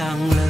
จังเล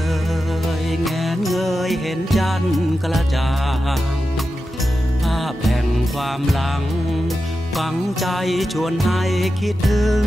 ยแงนเงยเห็นจันกระจ่างภาพแผ่งความหลัง ฝังใจชวนให้คิดถึง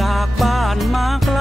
จากบ้านมาไกล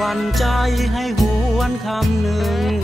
วันใจให้หวนคำหนึ่ง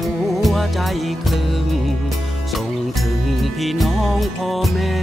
หัวใจครึ่งส่งถึงพี่น้องพ่อแม่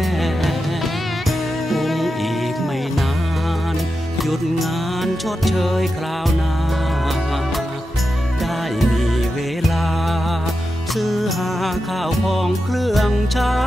ดเชยคราวหน้า ได้มีเวลา ซื้อหาข้าวของเครื่องใช้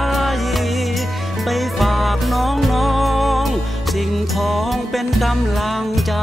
ไปฝากน้องๆ สิ่งของเป็นกำลังใจ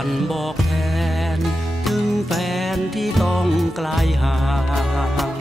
ฉันบอกแทน ถึงแฟนที่ต้องไกลห่าง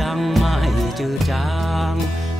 ยังไม่จืดจาง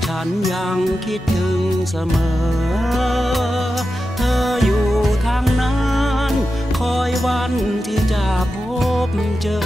ฉันยังคิดถึงเสมอ เธออยู่ทางนั้น คอยวันที่จะพบเจอ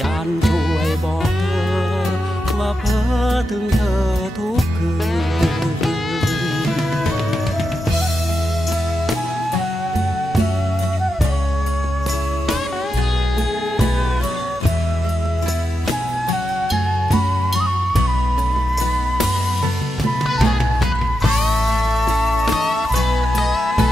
จันช่วยบอกเธอ ว่าเพ้อถึงเธอ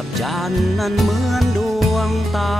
ยบจันนั้นเหมือนดวงตา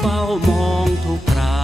เฝ้ามองทุกครา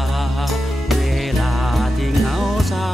เวลาที่เหงาเศร้า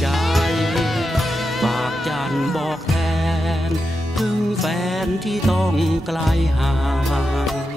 ใจ ฝากจันบอกแทนถึงแฟนที่ต้องไกลห่าง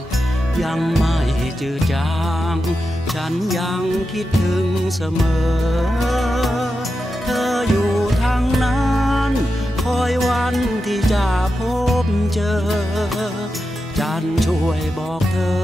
ยังไม่จืดจาง ฉันยังคิดถึงเสมอ เธออยู่ทางนั้น คอยวันที่จะ ช่วยบอกเธอ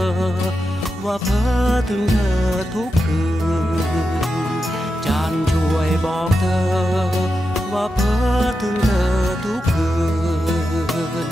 ว่าเพ้อถึงเธอทุกคืนจันช่วยบอกเธอ ว่าเพ้อถึงเธอทุกคืน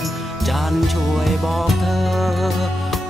จันช่วยบอกเธอ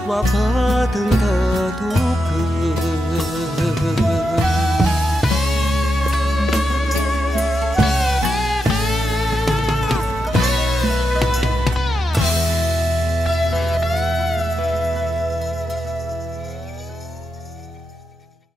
ว่าเพ้อถึงเธอทุกคืน